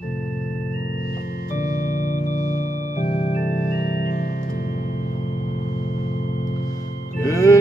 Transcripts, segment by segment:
Que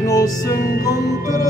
nos encontremos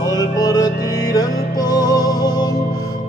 al partir el pan,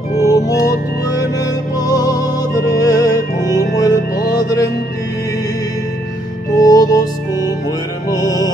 como tú en el Padre, como el Padre en ti, todos como hermanos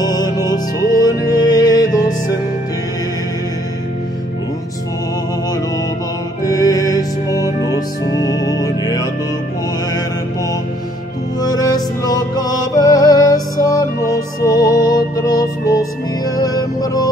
nos a tu cuerpo, tú eres la cabeza, nosotros los miembros.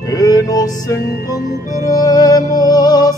Que nos encontremos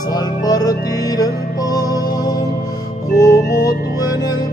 al partir el pan, como tú en el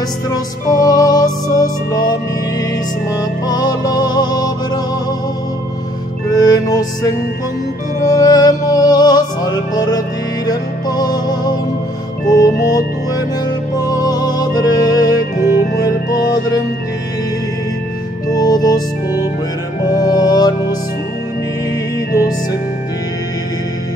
nuestros pasos la misma palabra. Que nos encontremos al partir el pan, como tú en el Padre, como el Padre en ti,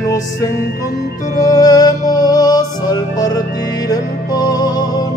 nos encontremos al partir el pan,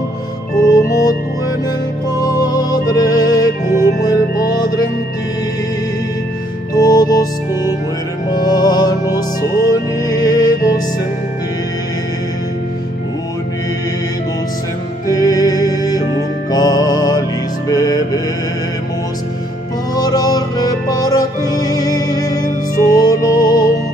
como tú en el Padre, como el Padre en ti, todos como hermanos unidos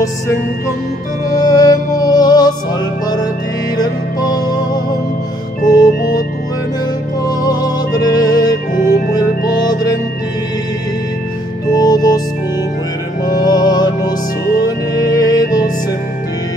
nos encontremos al partir el pan, como tú en el Padre, como el Padre en ti, todos como hermanos unidos en ti,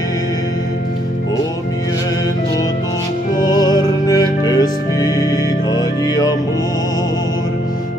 comiendo tu carne que es vida y amor,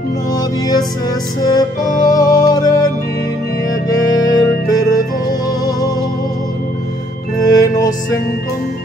nadie se separe nos encontremos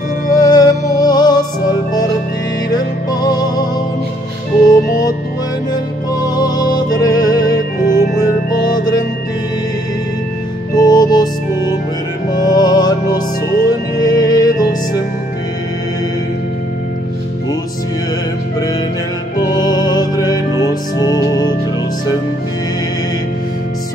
al partir el pan, como tú en el Padre, como el Padre en ti, todos como hermanos.